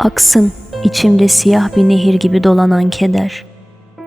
Aksın içimde siyah bir nehir gibi dolanan keder.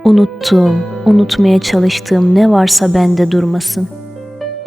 Unuttuğum, unutmaya çalıştığım ne varsa bende durmasın.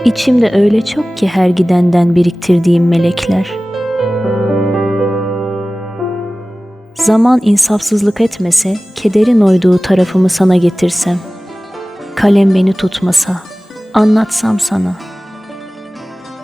İçimde öyle çok ki her gidenden biriktirdiğim melekler. Zaman insafsızlık etmese, kederin oyduğu tarafımı sana getirsem. Kalem beni tutmasa, anlatsam sana.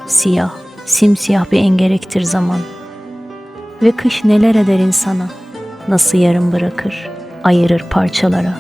Siyah, simsiyah bir engerektir zaman. Ve kış neler eder insana, nasıl yarım bırakır, ayırır parçalara.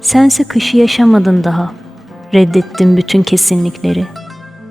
Sense kışı yaşamadın daha. Reddettin bütün kesinlikleri.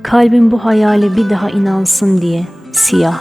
Kalbin bu hayale bir daha inansın diye siyah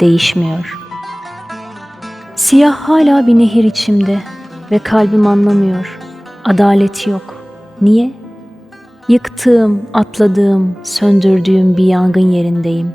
değişmiyor. Siyah hala bir nehir içimde ve kalbim anlamıyor. Adalet yok. Niye? Yıktığım, atladığım, söndürdüğüm bir yangın yerindeyim.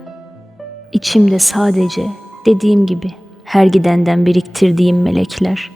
İçimde sadece dediğim gibi her gidenden biriktirdiğim melekler.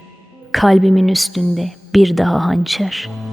Kalbimin üstünde bir daha hançer.''